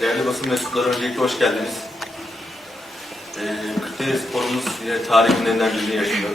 Değerli basın mensupları öncelikle hoş geldiniz. Ee, sporumuz yine tarih günlerinden birini yaşıyor.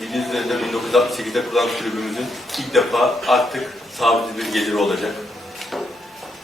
Bildiğiniz üzere 1968'de kurulan kulübümüzün ilk defa artık sabit bir geliri olacak.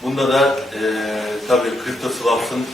Bunda da e, tabii Kripto Swaps'ın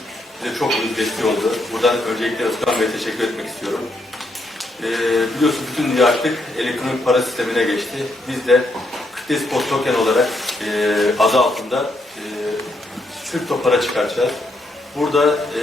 bize çok büyük desteği oldu. Buradan öncelikle Özkan Bey'e teşekkür etmek istiyorum. E, biliyorsun bütün dünya artık elektronik para sistemine geçti. Biz de Kırklareli Spor Token olarak e, adı altında e, kripto para çıkartacağız. Burada e,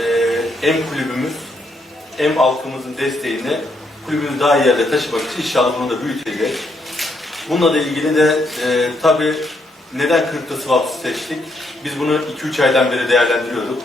hem kulübümüz hem halkımızın desteğiyle kulübümüzü daha iyi yerlere taşımak için inşallah bunu da büyüteceğiz. Bununla da ilgili de e, tabii neden kripto swap'ı seçtik? Biz bunu 2-3 aydan beri değerlendiriyorduk.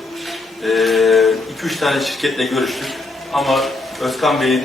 2-3 tane şirketle görüştük ama Özkan Bey'in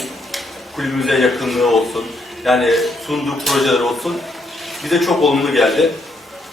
kulübümüze yakınlığı olsun, yani sunduğu projeler olsun bize çok olumlu geldi.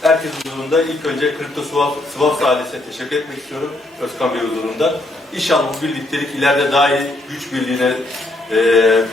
Herkes huzurunda ilk önce Kripto Swap, Swap ailesine teşekkür etmek istiyorum Özkan Bey huzurunda. İnşallah bu birliktelik ileride daha iyi güç birliğine e,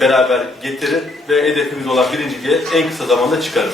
beraber getirir ve hedefimiz olan birinciliğe en kısa zamanda çıkarır.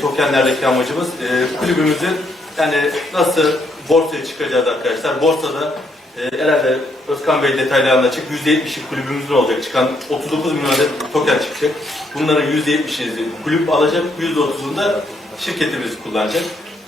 Tokenlerdeki amacımız e, kulübümüzün yani nasıl borsaya çıkacağız arkadaşlar. Borsada e, herhalde Özkan Bey detaylı anlatacak. %70'i kulübümüzün olacak. Çıkan 39 milyon adet token çıkacak. Bunların %70'ini kulüp alacak. %30'unu da şirketimiz kullanacak.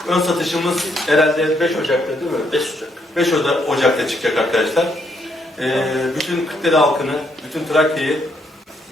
Ön satışımız herhalde 5 Ocak'ta değil mi? 5 Ocak. 5 Oda- Ocak'ta çıkacak arkadaşlar. Ee, bütün Kırklareli halkını, bütün Trakya'yı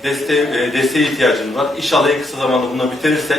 desteğe, e, desteğe ihtiyacımız var. İnşallah en kısa zamanda bunu bitirirsek,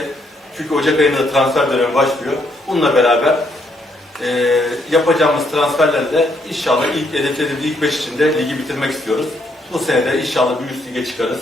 çünkü Ocak ayında da transfer dönemi başlıyor. Bununla beraber e, yapacağımız transferlerle de inşallah ilk hedeflediğimiz ilk 5 içinde ligi bitirmek istiyoruz. Bu sene de inşallah bir üst lige çıkarız.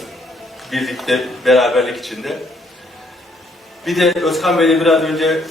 Birlikte, beraberlik içinde. Bir de Özkan Bey'le biraz önce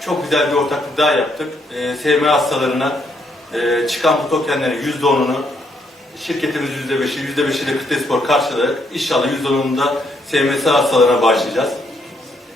çok güzel bir ortaklık daha yaptık. E, SM hastalarına e, çıkan bu tokenlerin %10'unu şirketimiz %5'i, %5'i de Kıte Spor karşılayarak inşallah %10'unu da SMS hastalarına başlayacağız.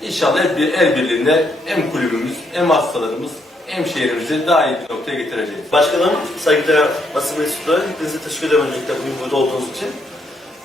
İnşallah hep bir el birliğinde hem kulübümüz, hem hastalarımız, hem şehrimizi daha iyi bir noktaya getireceğiz. Başkanım, saygıdeğer basın mensupları, hepinize teşekkür ederim öncelikle bugün burada olduğunuz için.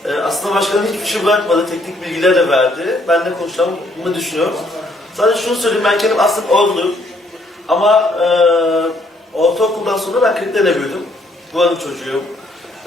Ee, aslında başkanım hiçbir şey bırakmadı, teknik bilgiler de verdi. Ben de konuşacağımı düşünüyorum. Sadece şunu söyleyeyim, ben kendim aslında Orluyum. Ama e, ortaokuldan sonra ben Kırklareli'de büyüdüm. Buranın çocuğuyum.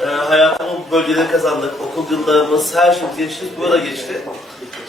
E, hayatımı bölgede kazandık. Okul yıllarımız, her şeyimiz geçti, burada geçti.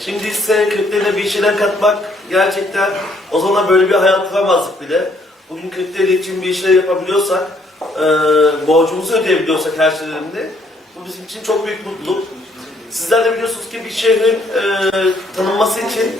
Şimdi ise Kırklareli'ne bir şeyler katmak gerçekten o zaman böyle bir hayal kuramazdık bile. Bugün Kırklareli için bir işler yapabiliyorsak, e, borcumuzu ödeyebiliyorsak her şeylerinde bu bizim için çok büyük mutluluk. Sizler de biliyorsunuz ki bir şehrin e, tanınması için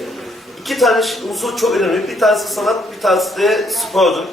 iki tane unsur çok önemli. Bir tanesi sanat, bir tanesi de spordur.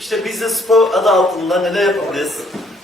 İşte biz de spor adı altında neler yapabiliriz?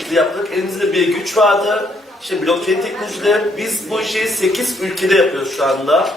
Biz yaptık. Elimizde bir güç vardı. İşte blockchain teknolojileri. Biz bu işi 8 ülkede yapıyoruz şu anda.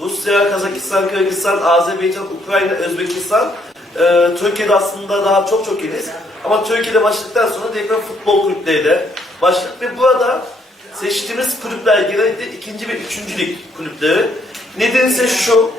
Rusya, Kazakistan, Kırgızistan, Azerbaycan, Ukrayna, Özbekistan. Ee, Türkiye'de aslında daha çok çok iyiyiz. Ama Türkiye'de başladıktan sonra diğer futbol kulüpleriyle başladık. Ve burada seçtiğimiz kulüpler genellikle ikinci ve üçüncü lig kulüpleri. Nedeni ise şu,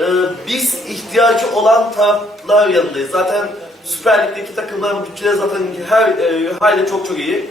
e, biz ihtiyacı olan taraflar yanındayız. Zaten Süper Lig'deki takımların bütçeleri zaten her e, hayli çok çok iyi.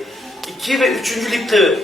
2 ve 3. ligde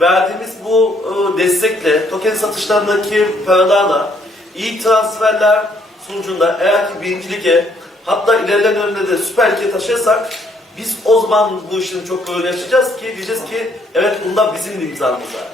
verdiğimiz bu e, destekle, token satışlarındaki paralarla iyi transferler sonucunda eğer ki birinci lige hatta ilerleyen dönemde de Süper Lig'e taşırsak biz o zaman bu işin çok böyle yaşayacağız ki diyeceğiz ki evet bundan bizim imzamız var.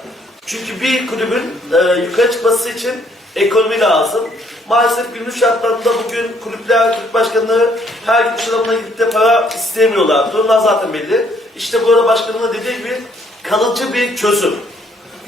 Çünkü bir kulübün e, yukarı çıkması için ekonomi lazım. Maalesef günümüz şartlarında bugün kulüpler, kulüp başkanları her gün iş adamına gidip de para istemiyorlar. Durumlar zaten belli. İşte burada başkanın da dediği gibi kalıcı bir çözüm.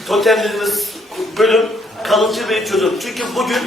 Token dediğimiz bölüm kalıcı bir çözüm. Çünkü bugün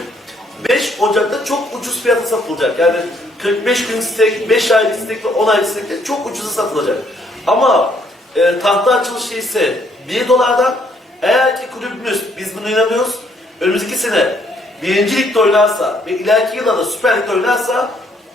5 Ocak'ta çok ucuz fiyata satılacak. Yani 45 gün istek, 5 aylık istek ve 10 aylık istekle çok ucuza satılacak. Ama e, tahta açılışı ise 1 dolardan eğer ki kulübümüz, biz buna inanıyoruz, önümüzdeki sene birinci ligde oynarsa ve ileriki yıllarda Süper Lig'de oynarsa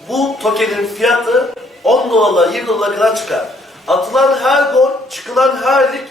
bu tokenin fiyatı 10 dolarla 20 dolara kadar çıkar. Atılan her gol, çıkılan her lig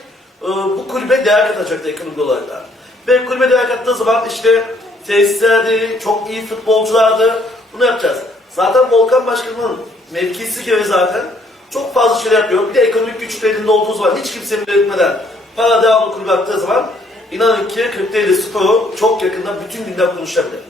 e, bu kulübe değer katacaktır ekonomik olarak da. Ve kulübe değer kattığı zaman işte tesislerdi, çok iyi futbolculardı. Bunu yapacağız. Zaten Volkan Başkanı'nın mevkisi gibi zaten çok fazla şey yapıyor. Bir de ekonomik güç elinde olduğu zaman hiç kimse etmeden para devamlı kulübe attığı zaman inanın ki Kırklareli Sporu çok yakında bütün gündem konuşabilir.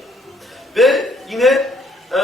Ve yine e,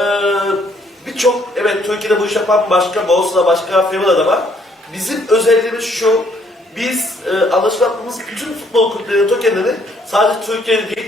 birçok evet Türkiye'de bu iş yapan başka borsada başka firmalar da var. Bizim özelliğimiz şu. Biz e, anlaşma yaptığımız bütün futbol kulüplerinin tokenlerini sadece Türkiye'de değil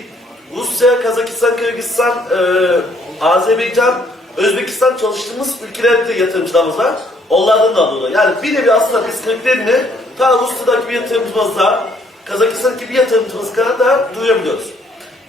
Rusya, Kazakistan, Kırgızistan, e, Azerbaycan, Özbekistan çalıştığımız ülkelerde yatırımcılarımız var. Onlardan da alıyorlar. Yani bir nevi aslında biz kredilerini ta Rusya'daki bir yatırımcımızla, Kazakistan'daki bir yatırımcımız kadar da duyabiliyoruz.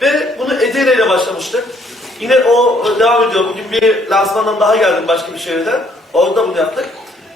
Ve bunu Edirne ile başlamıştık. Yine o e, devam ediyor. Bugün bir lansmandan daha geldim başka bir şehirden. Orada bunu yaptık.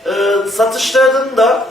E, satışlarının da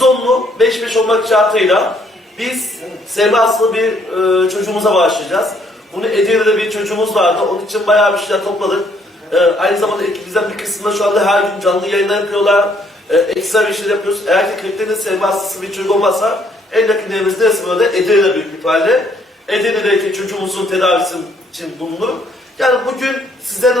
%10'lu 5-5 olmak şartıyla biz Semra aslı bir e, çocuğumuza başlayacağız. Bunu Edirne'de bir çocuğumuz vardı. Onun için bayağı bir şeyler topladık. E, aynı zamanda ekibimizden bir kısmında şu anda her gün canlı yayınlar yapıyorlar. E, ekstra bir şeyler yapıyoruz. Eğer ki Kırklareli'nin aslısı bir çocuk olmazsa en yakın yerimiz neresi böyle? Edirne büyük ihtimalle. Edirne'deki çocuğumuzun tedavisi için bulunur. Yani bugün sizlerin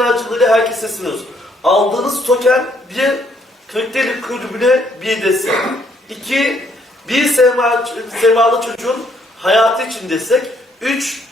aracılığıyla herkes sesleniyoruz. Aldığınız token bir Kırklareli kulübüne bir destek. İki, bir sema, semalı çocuğun hayatı için destek. Üç,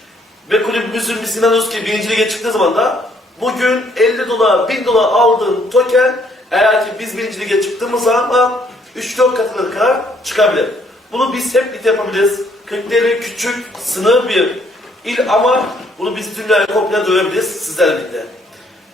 ve kulübümüzün biz inanıyoruz ki birinci lige çıktığı zaman da bugün 50 dolar, 1000 dolar aldığın token eğer ki biz birinci lige çıktığımız zaman 3-4 katına kadar çıkabilir. Bunu biz hep birlikte yapabiliriz. Kırklareli küçük, sınır bir il ama bunu biz dünyaya komple duyabiliriz sizlerle birlikte.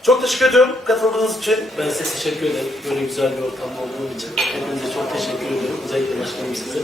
Çok teşekkür ediyorum katıldığınız için. Ben size teşekkür ederim. Böyle güzel bir ortamda olduğum için. Hepinize çok teşekkür ediyorum. Özellikle başkanım size.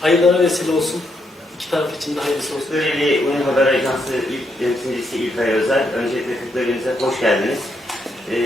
Hayırlara vesile olsun. İki taraf için de hayırlısı olsun. Böyleli Uyum Haber Ajansı ilk yöneticisi İlkay Özel. Öncelikle kırklarınıza hoş geldiniz. E,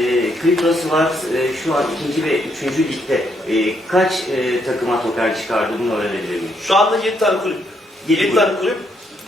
Kripto Smart e, şu an ikinci ve üçüncü ligde e, kaç e, takıma token çıkardı bunu öğrenebilir miyim? Şu anda 7 tane kulüp. Yedi 7 kulüp. tane kulüp.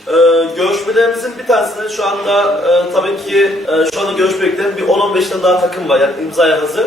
Ee, görüşmelerimizin bir tanesinde şu anda e, tabii ki e, şu anda görüşmekte bir 10-15 tane daha takım var yani imzaya hazır.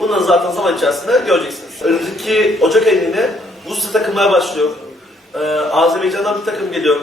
Bunları zaten zaman içerisinde göreceksiniz. Önümüzdeki Ocak ayında Rusya takımlar başlıyor. Ee, Azerbaycan'dan bir takım geliyor.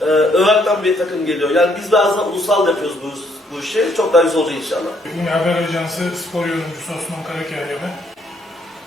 Ee, Irak'tan bir takım geliyor. Yani biz bazen ulusal yapıyoruz bu, bu işi. Çok daha güzel olacak inşallah. Ünlü Haber Ajansı spor yorumcusu Osman Karakaya ben.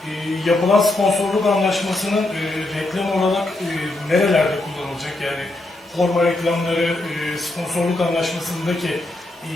E, yapılan sponsorluk anlaşmasının e, reklam olarak e, nerelerde kullanılacak? Yani forma reklamları, e, sponsorluk anlaşmasındaki e,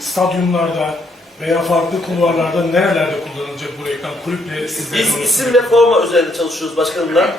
stadyumlarda veya farklı kulvarlarda nerelerde kullanılacak bu reklam kulüple sizlerin Biz isim ve forma üzerinde çalışıyoruz başkanımla.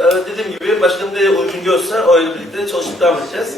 Ee, dediğim gibi başkanım da uygun görse o ile birlikte çalışıp devam edeceğiz.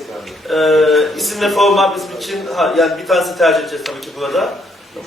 Ee, isim ve forma bizim için ha, yani bir tanesi tercih edeceğiz tabii ki burada.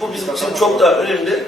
Bu bizim için çok daha önemli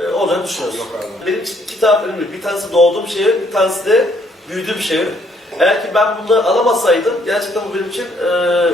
e, olacağını düşünüyoruz. Benim için iki taraf önemli. Bir tanesi doğduğum şehir, bir tanesi de büyüdüğüm şehir. Eğer ki ben bunları alamasaydım gerçekten bu benim için e,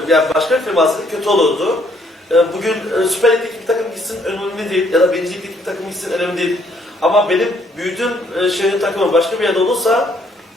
yani başka bir firmasıydı kötü olurdu. E, bugün e, Süper Lig'deki bir takım gitsin önemli değil ya da birinci ligdeki bir takım gitsin önemli değil. Ama benim büyüdüğüm e, şehrin takımı başka bir yerde olursa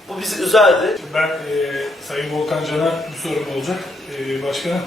bu bizi üzerdi. Ben e, Sayın Volkan Can'a bir sorum olacak. E, başkanım,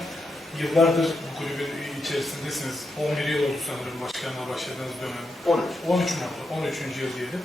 yıllardır bu kulübün içerisindesiniz. 11 yıl oldu sanırım başkanlığa başladığınız dönem. 13. 13 mü oldu? 13. yıl diyelim.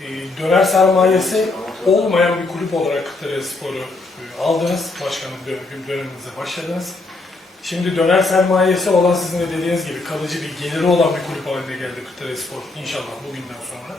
E, döner sermayesi olmayan bir kulüp olarak Kırklareli Spor'u e, aldınız. Başkanlık dönem, döneminize başladınız. Şimdi döner sermayesi olan sizin de dediğiniz gibi kalıcı bir geliri olan bir kulüp haline geldi Kırklareli Spor inşallah bugünden sonra.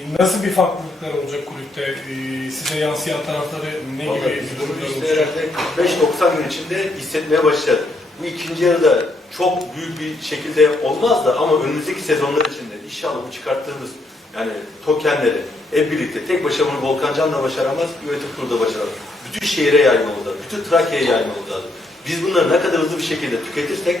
Nasıl bir farklılıklar olacak kulüpte? E, size yansıyan tarafları ne Vallahi gibi bir durumlar işte olacak? herhalde 45-90 gün içinde hissetmeye başlayacağız. Bu ikinci yarıda çok büyük bir şekilde olmaz da ama önümüzdeki sezonlar içinde inşallah bu çıkarttığımız yani tokenleri hep birlikte tek başına bunu Volkan Can da başaramaz, yönetim kurulu da başaramaz. Bütün şehire yaymamız lazım, bütün Trakya'ya yaymamız lazım. Biz bunları ne kadar hızlı bir şekilde tüketirsek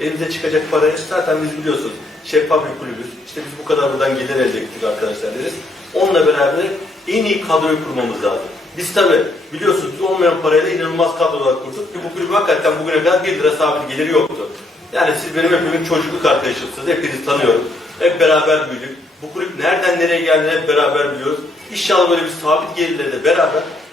elimize çıkacak parayı zaten biz biliyorsunuz şeffaf bir kulübüz. İşte biz bu kadar buradan gelir elde ettik arkadaşlar deriz. Onunla beraber en iyi kadroyu kurmamız lazım. Biz tabi biliyorsunuz biz olmayan parayla inanılmaz kadrolar kurduk ki bu kulüp hakikaten bugüne kadar 1 lira sabit geliri yoktu. Yani siz benim hepimin çocukluk arkadaşımsınız. Hepinizi tanıyorum. Hep beraber büyüdük. Bu kulüp nereden nereye geldiğini hep beraber biliyoruz. İnşallah böyle bir sabit gelirle de beraber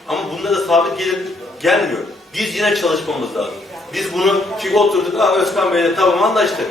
ama bunda da sabit gelir gelmiyor. Biz yine çalışmamız lazım. Biz bunu çünkü oturduk, Aa, Özkan Bey'le tamam anlaştık.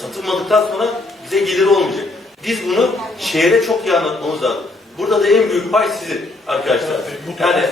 Satılmadıktan sonra bize gelir olmayacak. Biz bunu şehre çok iyi anlatmamız lazım. Burada da en büyük pay sizin arkadaşlar. Yani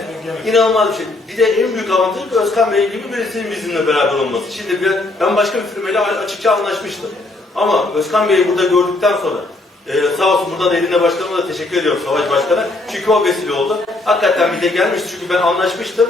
inanılmaz bir şey. Bir de en büyük avantajı Özkan Bey gibi birisinin bizimle beraber olması. Şimdi ben, ben başka bir firmayla açıkça anlaşmıştım. Ama Özkan Bey'i burada gördükten sonra e, sağ olsun buradan Eline Başkanıma da teşekkür ediyorum Savaş Başkan'a. Çünkü o vesile oldu. Hakikaten bize gelmiş çünkü ben anlaşmıştım.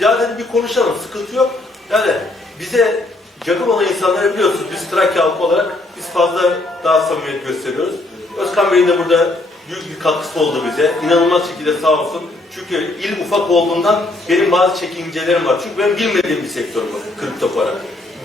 Ya dedim bir konuşalım sıkıntı yok. Yani bize Yakın olan insanları biliyorsunuz biz Trakya halkı olarak biz fazla daha samimiyet gösteriyoruz. Özkan Bey'in de burada büyük bir katkısı oldu bize. İnanılmaz şekilde sağ olsun. Çünkü il ufak olduğundan benim bazı çekincelerim var. Çünkü ben bilmediğim bir sektör bu kripto para.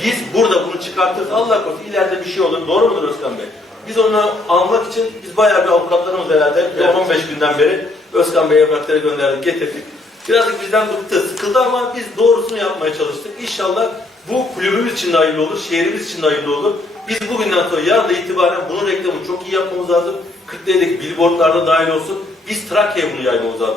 Biz burada bunu çıkartırız. Allah korusun ileride bir şey olur. Doğru mudur Özkan Bey? Biz onu almak için biz bayağı bir avukatlarımız herhalde bir 10-15 günden beri Özkan Bey'e evrakları gönderdik, getirdik. Birazcık bizden bıktı, sıkıldı ama biz doğrusunu yapmaya çalıştık. İnşallah bu kulübümüz için de hayırlı olur, şehrimiz için de hayırlı olur. Biz bugünden sonra yarın itibaren bunun reklamını çok iyi yapmamız lazım. Kırklareli'deki billboardlarda dahil olsun. Biz Trakya'ya bunu yaymamız lazım,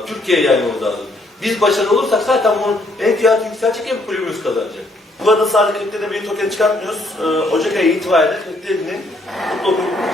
Türkiye'ye yaymamız lazım. Biz başarılı olursak zaten bunun en fiyatı yükselecek hem kulübümüz kazanacak. Bu arada sadece Kırklareli'de bir token çıkartmıyoruz. Ee, Ocak ayı itibariyle Kırklareli'nin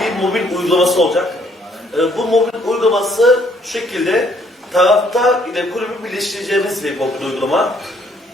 bir mobil uygulaması olacak. Ee, bu mobil uygulaması şu şekilde taraftar ile kulübü birleştireceğimiz bir mobil uygulama.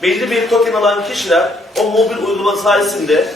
Belli bir token alan kişiler o mobil uygulama sayesinde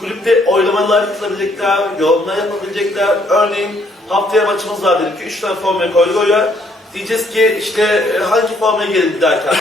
kulüpte oylamalar yapılabilecekler, yorumlar yapabilecekler. Örneğin haftaya maçımız var dedik ki 3 tane formayı koyduk oraya. Diyeceğiz ki işte e, hangi formaya gelin derken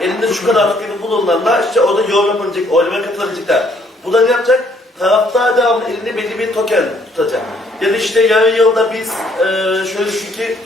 elinde şu kadar tokeni bulunanlar işte orada yorum yapabilecek, oylamaya katılabilecekler. Bu da ne yapacak? Taraftar devamlı elinde belli bir token tutacak. Ya da işte yarın yılda biz e, şöyle düşün ki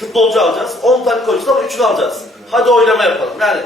futbolcu alacağız. 10 tane koyacağız ama 3'ünü alacağız. Hadi oylama yapalım. Yani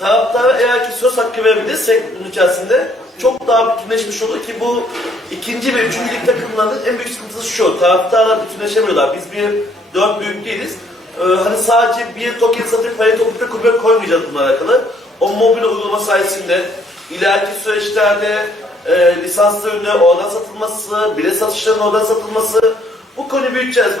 taraftara eğer ki söz hakkı verebilirsek bunun içerisinde çok daha bütünleşmiş olur ki bu ikinci ve üçüncü lig takımlarının en büyük sıkıntısı şu. Taraftarlar bütünleşemiyorlar. Biz bir dört büyük değiliz. Ee, hani sadece bir token satıp parayı toplayıp kulübe koymayacağız bununla alakalı. O mobil uygulama sayesinde ileriki süreçlerde e, lisanslı ürünü oradan satılması, bilet satışlarının oradan satılması bu konuyu büyüteceğiz.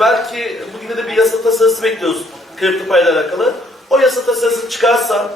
Belki bugün de bir yasa tasarısı bekliyoruz kripto parayla alakalı. O yasa tasarısı çıkarsa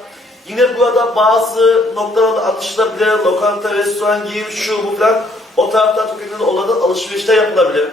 yine burada bazı noktalarda atışılabilir, lokanta, restoran, giyim, şu bu falan o taraftan tokenlerin olan alışverişte yapılabilir.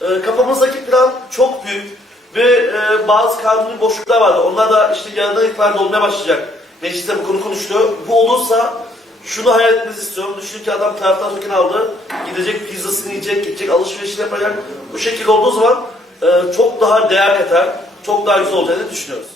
E, kafamızdaki plan çok büyük ve e, bazı kanuni boşluklar vardı. Onlar da işte yarından itibaren olmaya başlayacak. Mecliste bu konu konuştu. Bu olursa şunu hayal etmenizi istiyorum. Düşünün ki adam taraftan token aldı. Gidecek pizzasını yiyecek, gidecek alışverişini yapacak. Bu şekilde olduğu zaman e, çok daha değer katar, çok daha güzel olacağını düşünüyoruz.